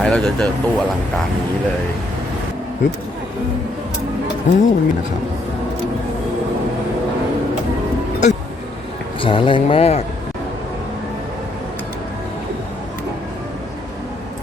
ายเราจะเจอตู้อลังการนี้เลยฮึบโอ้นี่นะครับเอ้ยขาแรงมาก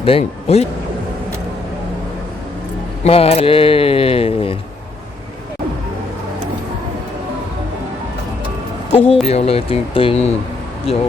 เด้งเฮ้ย มาเย้โอ้โหเดียวเลยตึงๆเดี๋ยว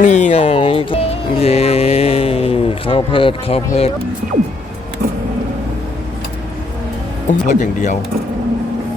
นี่ไง เย้เข้าเพิดเข้าเพิดเพิดอย่างเดียว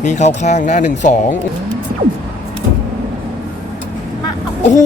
นี่เข้าข้างหน้าหนึ่งสองโอ้โห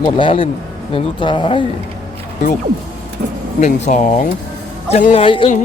หมดแล้วเล่นเล่นสุดท้าย ลูกหนึ่งสองยังไงอือ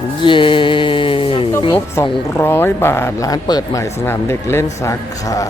อเย้ งบ 200 บาท ร้านเปิดใหม่สนามเด็กเล่นสาขา